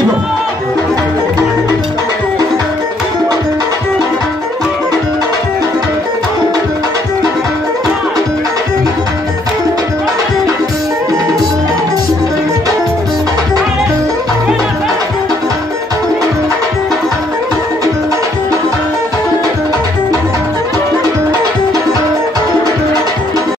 Ivan.